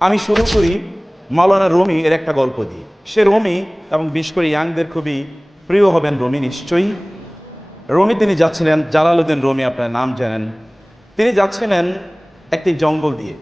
আমি শুরু করি মাওলানা রুমি এর একটা গল্প দিয়ে। সে রুমি এবং বিশেষ করে ইয়াংদের খুবই প্রিয় হবেন রুমি নিশ্চয়ই। রুমি তিনি যাচ্ছিলেন, জালালউদ্দিন রুমি আপনার নাম জানেন। তিনি যাচ্ছিলেন একটি জঙ্গল দিয়ে।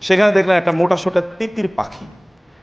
সেখানে দেখলেন একটা মোটা সোটা তিতির পাখি।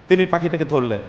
তিনি পাখিটাকে ধরলেন।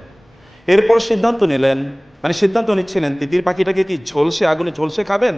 এরপর সিদ্ধান্ত নিলেন মানে সিদ্ধান্ত নিচ্ছিলেন, তিতির পাখিটাকে কি ঝলসে আগুনে ঝলসে খাবেন,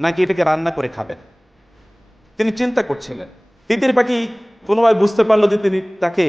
নাকি এটাকে রান্না করে খাবেন? তিনি চিন্তা করছিলেন, তিতির পাখি কোনোভাবে বুঝতে পারল যে তিনি তাকে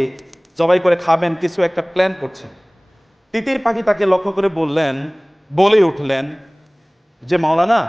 জবাই করে খাবেন, কিছু একটা প্ল্যান করছেন। তিতির পাখি তাকে লক্ষ্য করে বললেন, বলে উঠলেন যে, মাওলানা,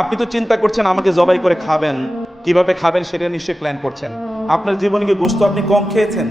আপনি তো চিন্তা করছেন আমাকে জবাই করে খাবেন, কীভাবে খাবেন সেটা নিশ্চয়ই প্ল্যান করছেন। আপনার জীবনে কি গোস্ত আপনি কম খেয়েছেন।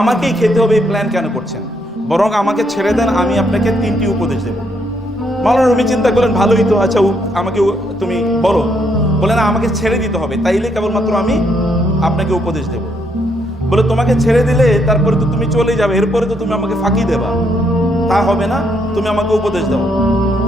আমাকেই খেতে হবে এই প্ল্যান কেন করছেন? বরং আমাকে ছেড়ে দেন, আমি আপনাকে তিনটি উপদেশ দেব। মাওলানা, রুমি চিন্তা করলেন, ভালোই তো আচ্ছা আমাকে তুমি বলো। বলে না, আমাকে ছেড়ে দিতে হবে। তাইলে কেবলমাত্র আমি আপনাকে উপদেশ দেব। বলে, তোমাকে ছেড়ে দিলে তারপরে তো তুমি চলে যাবে, এরপরে তো তুমি আমাকে ফাঁকি দেবা। তা হবে না, তুমি আমাকে উপদেশ দাও।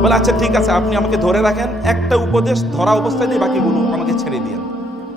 বলে আচ্ছা ঠিক আছে, আপনি আমাকে ধরে রাখেন, একটা উপদেশ ধরা অবস্থায় দিয়ে বাকিগুলো আমাকে ছেড়ে দিয়েন।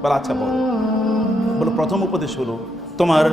বলে আচ্ছা বল। বলে, প্রথম উপদেশ হলো, তোমার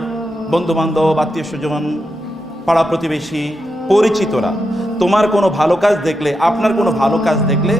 বন্ধু বান্ধব আত্মীয় স্বজন পাড়া প্রতিবেশী, পরিচিতরা, তোমার কোনো ভালো কাজ দেখলে, আপনার কোনো ভালো কাজ দেখলে,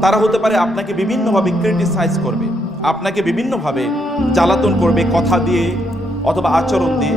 তারা হতে পারে আপনাকে বিভিন্নভাবে ক্রিটিসাইজ করবে। আপনাকে বিভিন্নভাবে জ্বালাতন করবে, কথা দিয়ে অথবা আচরণ দিয়ে।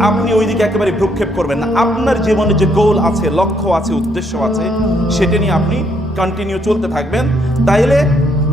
আপনি ওইদিকে একেবারে ভ্রুক্ষেপ করবেন না। আপনার জীবনে যে গোল আছে, লক্ষ্য আছে, উদ্দেশ্য আছে, সেটা নিয়ে আপনি কন্টিনিউ চলতে থাকবেন। তাইলে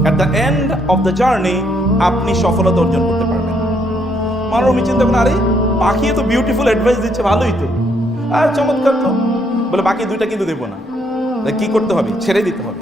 at the end of the journey আপনি সফলতা অর্জন করতে পারবেন। আমার আমি চিন্তা করেন, আরে, পাখি তো বিউটিফুল অ্যাডভাইস দিচ্ছে, ভালোই তো। আর চমৎকার তো। বলে বাকি দুইটা কিন্তু দেবো না। কি করতে হবে? ছেড়ে দিতে হবে।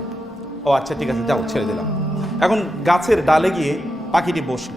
ও আচ্ছা ঠিক আছে, যাও, ছেড়ে দিলাম। এখন গাছের ডালে গিয়ে পাখিটি বসল।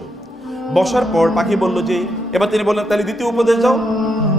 বসার পর পাখি বলল যে, এবার তিনি বললেন, তাহলে দ্বিতীয় উপদেশ যাও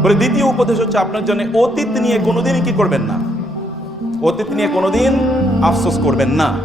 বলে, দ্বিতীয় উপদেশ হচ্ছে আপনার জন্য অতীত নিয়ে কোনোদিনই কি করবেন না। অতীত নিয়ে কোনোদিন আফসোস করবেন না।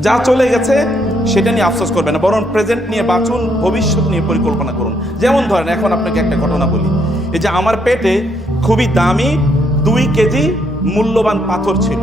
যা চলে গেছে, সেটা নিয়ে আফসোস করবেন না। বরং প্রেজেন্ট নিয়ে বাঁচুন, ভবিষ্যৎ নিয়ে পরিকল্পনা করুন। যেমন ধরেন, এখন আপনাকে একটা ঘটনা বলি। এই যে, আমার পেটে খুবই দামি দুই কেজি মূল্যবান পাথর ছিল।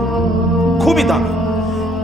খুবই দামি।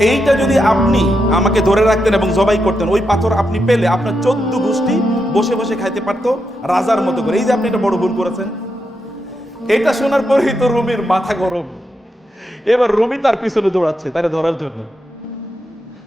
এইটা যদি আপনি আমাকে ধরে রাখতেন এবং জবাই করতেন, ওই পাথর আপনি পেলে আপনার চোদ্দ গোষ্ঠী বসে বসে খাইতে পারতো রাজার মতো করে। এই যে আপনি এটা বড় ভুল করেছেন। এটা শোনার পরেই তো রুমির মাথা গরম। এবার রুমি তার পিছনে দৌড়াচ্ছে, তারা ধরার জন্য।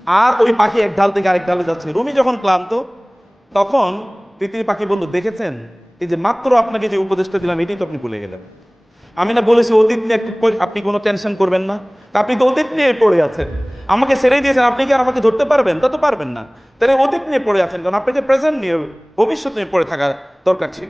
আর ওই পাখি এক ঢাল থেকে আরেক ঢালে যাচ্ছে। রুমি যখন ক্লান্ত, তখন তিতির পাখি বলল, দেখেছেন? এই যে মাত্র আপনাকে যে উপদেশটা দিলাম, এটাই তো আপনি ভুলে গেলেন। আমি না বলেছি, অতীত নিয়ে আপনি কোনো টেনশন করবেন না। আপনি তো অতীত নিয়ে পড়ে আছেন। আমাকে ছেড়েই দিয়েছেন, আপনি কি আর আমাকে ধরতে পারবেন? তা তো পারবেন না। তাহলে অতীত নিয়ে পড়ে আছেন কারণ আপনাকে প্রেজেন্ট নিয়ে, ভবিষ্যৎ নিয়ে পড়ে থাকা দরকার ছিল।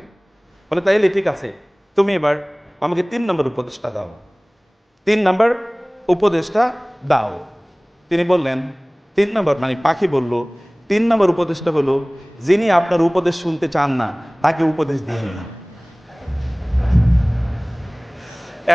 বলে, তাইলে ঠিক আছে, তুমি এবার আমাকে তিন নম্বর উপদেশটা দাও। তিন নম্বর উপদেশটা দাও। তিনি বললেন, তিন নম্বর মানে পাখি বলল, তিন নম্বর উপদেশটা হলো, যিনি আপনার উপদেশ শুনতে চান না, তাকে উপদেশ দিয়ে না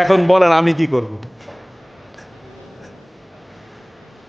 এখন বলেন আমি কি করব?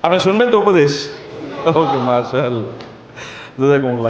আপনি শুনবেন তো উপদেশ? ওকে মার্শাল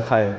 খায়